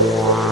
Yeah.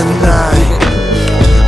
In.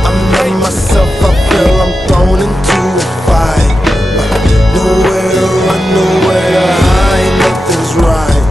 I'm not myself, I feel I'm thrown into a fight. Nowhere to run, nowhere to hide, nothing's right.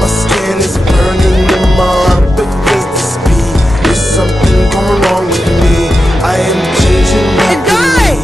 My skin is burning in my heart because the speed. There's something going wrong with me. I am changing rapidly.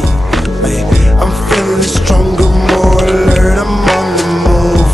Ay, I'm feeling stronger, more alert. I'm on the move.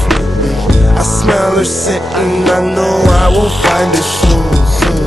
I smell her scent and I know I will find her soon.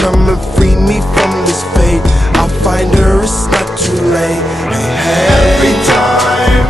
Come and free me from this fate. I'll find her, it's not too late. Hey, hey. Every time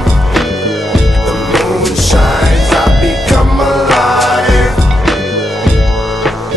the moon shines, I become alive.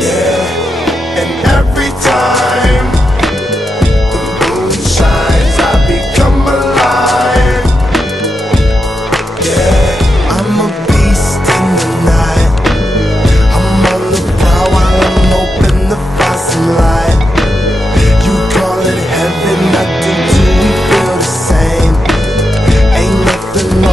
Yeah, and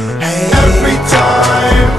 Every time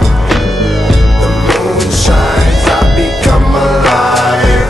the moon shines, I become alive.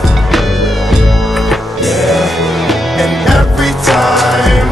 Yeah, and every time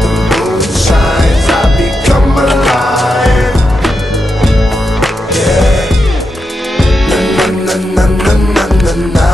the moon shines, I become alive. Yeah, na na na na na na.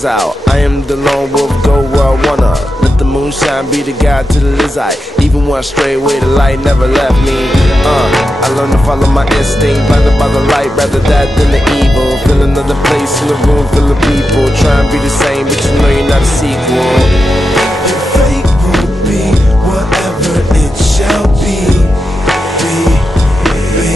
Out. I am the lone wolf, go where I wanna. Let the moonshine be the guide to the lizard. Even when I stray away, the light never left me. Uh, I learned to follow my instinct, blinded by the light, rather that than the evil. Feel another place in the room full of people, try and be the same, but you know you're not a sequel.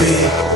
free.